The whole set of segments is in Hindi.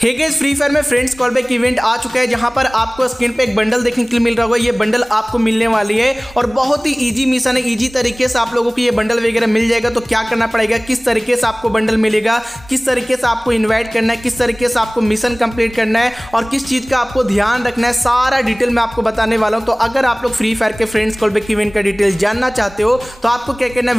हे गेस फ्री फायर में फ्रेंड्स कॉल बैक इवेंट आ चुका है, जहाँ पर आपको स्क्रीन पे एक बंडल देखने के लिए मिल रहा होगा। ये बंडल आपको मिलने वाली है और बहुत ही इजी मिशन है इजी तरीके से आप लोगों को ये बंडल वगैरह मिल जाएगा। तो क्या करना पड़ेगा? किस तरीके से आपको बंडल मिलेगा? किस तरीके से आपको इन्वाइट करना है? किस तरीके से आपको मिशन कंप्लीट करना है? और किस चीज़ का आपको ध्यान रखना है? सारा डिटेल मैं आपको बताने वाला हूँ। तो अगर आप लोग फ्री फायर के फ्रेंड्स कॉल बैक इवेंट का डिटेल जानना चाहते हो तो आपको क्या करना है?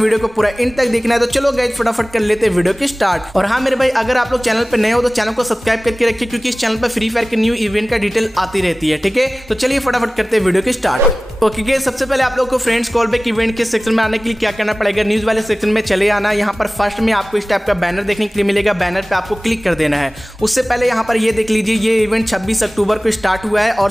वीडियो को पूरा इन तक देखना है। तो चलो गए फटाफट कर लेते हैं वीडियो की स्टार्ट और हाँ मेरे भाई, अगर आप लोग चैनल पर नए हो तो चैनल को सब्सक्राइब करके रखिए, क्योंकि इस चैनल पर फ्री फायर के न्यू इवेंट का डिटेल आती रहती है, ठीक है? तो चलिए फटाफट करते हैं वीडियो के स्टार्ट ओके okay, सबसे पहले आप लोग को फ्रेंड्स कॉल बैक इवेंट के सेक्शन में आने के लिए क्या करना पड़ेगा? न्यूज़ वाले सेक्शन में चले आना। यहाँ पर फ़र्स्ट में आपको इस टाइप का बैनर देखने के लिए मिलेगा। बैनर पे आपको क्लिक कर देना है। उससे पहले यहाँ पर ये देख लीजिए ये इवेंट 26 अक्टूबर को स्टार्ट हुआ है और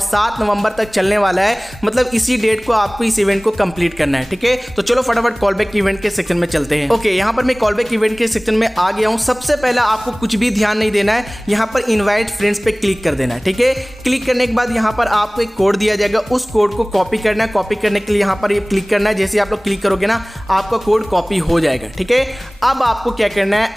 सात नवंबर तक चलने वाला है। मतलब इसी डेट को आपको इस इवेंट को कंप्लीट करना है ठीक है? तो चलो फटाफट कॉल बैक इवेंट के सेक्शन में चलते हैं। ओके यहाँ पर मैं कॉल बैक इवेंट के सेक्शन में आ गया हूँ। सबसे पहले आपको कुछ भी ध्यान नहीं देना है। यहाँ पर इन्वाइट फ्रेंड्स पे क्लिक कर देना है ठीक है? क्लिक करने के बाद यहाँ पर आपको एक कोड दिया जाएगा। उस कोड को कॉपी करना है कॉपी करने के लिए यहाँ पर ये क्लिक करना है। जैसे आप लोग क्लिक करोगे ना, आपका कोड कॉपी हो जाएगा, ठीक है? अब आपको क्या करना है,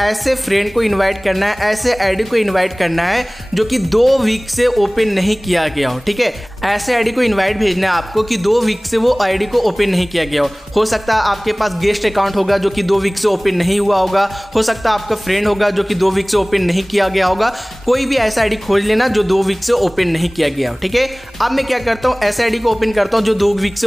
ऐसे फ्रेंड को इनवाइट करना है, ऐसे आईडी को इनवाइट करना है, जो कि दो वीक से ओपन नहीं किया गया हो, ठीक है? ऐसे आईडी को इनवाइट भेजना है आपको कि दो वीक से वो आईडी को ओपन नहीं किया गया हो। हो सकता है आपके पास गेस्ट अकाउंट होगा, जो कि दो वीक से ओपन नहीं हुआ होगा। हो सकता है आपका फ्रेंड होगा, जो कि दो वीक से ओपन नहीं किया गया होगा। कोई भी ऐसा आईडी खोज लेना, जो दो वीक से ओपन नहीं किया गया हो, ठीक है? अब मैं क्या करता हूँ, ऐसे आईडी को ओपन करता हूँ, जो दो वीक से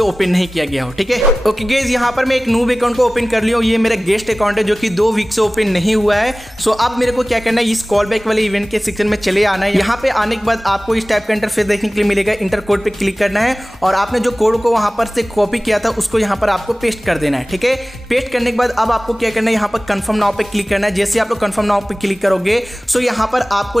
ओपन नहीं किया गया हो, ठीक है? ओके गेज यहाँ पर मैं एक नूब अकाउंट को ओपन कर लिया हूँ। ये मेरा गेस्ट अकाउंट है जो कि दो वीक से ओपन नहीं हुआ है। सो अब मेरे को क्या करना है? इस कॉल बैक वाले इवेंट के सेक्शन में चले आना है। यहाँ पे आने के बाद आपको इस टाइप का इंटरफेस देखने के लिए मिलेगा। इंटर कोड पे क्लिक करना है और आपने जो कोड को वहाँ पर से कॉपी किया था, उसको यहाँ पर आपको पेस्ट कर देना है, ठीक है? पेस्ट करने के बाद अब आपको क्या करना है? यहाँ पर कंफर्म नाव पे क्लिक करना है। जैसे आप लोग कंफर्म नाव पे क्लिक करोगे सो यहाँ पर आपको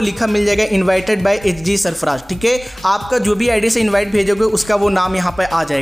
लिखा मिल जाएगा invited by H G Sarfaraz ठीक है? आपका जो भी आईडी से इन्वाइट भेजोगे, उसका वो नाम यहाँ पर आ जाएगा।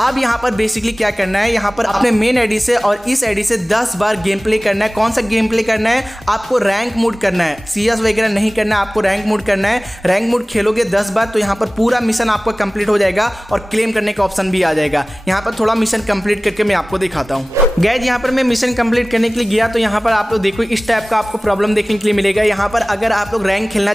अब यहाँ पर बेसिकली क्या करना है? यहाँ पर अपने मेन आईडी से और इस आईडी से 10 बार गेम प्ले करना है। कौन सा गेम प्ले करना है? आपको रैंक मूड करना है। सीएस वगैरह नहीं करना है, आपको रैंक मूड करना है। रैंक मूड खेलोगे 10 बार तो यहाँ पर पूरा मिशन आपका कंप्लीट हो जाएगा और क्लेम करने का ऑप्शन भी आ जाएगा। यहाँ पर थोड़ा मिशन कंप्लीट करके मैं आपको दिखाता हूँ। गैज, यहाँ पर मैं मिशन कंप्लीट करने के लिए गया तो यहाँ पर आप लोग देखो, इस टाइप का आपको प्रॉब्लम देखने के लिए मिलेगा। यहाँ पर अगर आप लोग रैंक खेलना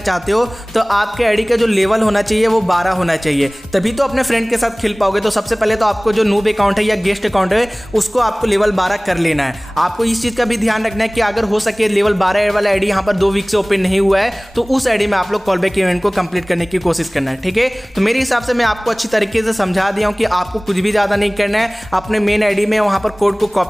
चाहते हो तो आपके आईडी का जो लेवल होना चाहिए, वो बारह होना चाहिए। तभी तो अपने फ्रेंड के साथ खेल पाओगे। तो सबसे पहले तो आपको जो नूब अकाउंट है या गेस्ट अकाउंट है, उसको आपको लेवल बारह कर लेना है। आपको इस चीज़ का भी ध्यान रखना है कि अगर हो सके लेवल बारह वाला आईडी यहाँ पर दो वीक से ओपन नहीं हुआ है तो उस आईडी में आप लोग कॉल बैक इवेंट को कंप्लीट करने की कोशिश करना है, ठीक है? तो मेरे हिसाब से मैं आपको अच्छी तरीके से समझा दिया हूँ कि आपको कुछ भी ज़्यादा नहीं करना है। अपने मेन आईडी में वहाँ पर कोड को कॉपी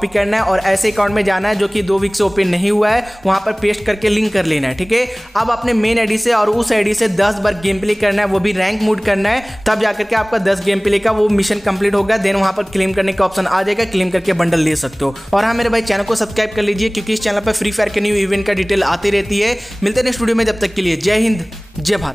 करना है और ऐसे अकाउंट में जाना है जो कि दो वीक से ओपन नहीं हुआ है, वहाँ पर पेस्ट करके लिंक कर लेना है, ठीक है? अब अपने मेन आईडी से और उस आईडी से दस बार गेम प्ले करना है, वो भी रैंक मूड करना है, तब जाकर के आपका दस गेम प्ले का वो मिशन कंप्लीट होगा देन वहाँ पर क्लेम करने का ऑप्शन आ जाएगा क्लेम करके बंडल ले सकते हो। और हाँ मेरे भाई चैनल को सब्सक्राइब कर लीजिए, क्योंकि इस चैनल पर फ्री फायर के न्यू इवेंट का डिटेल आती रहती है। मिलते हैं नेक्स्ट वीडियो में, जब तक के लिए जय हिंद, जय भारत।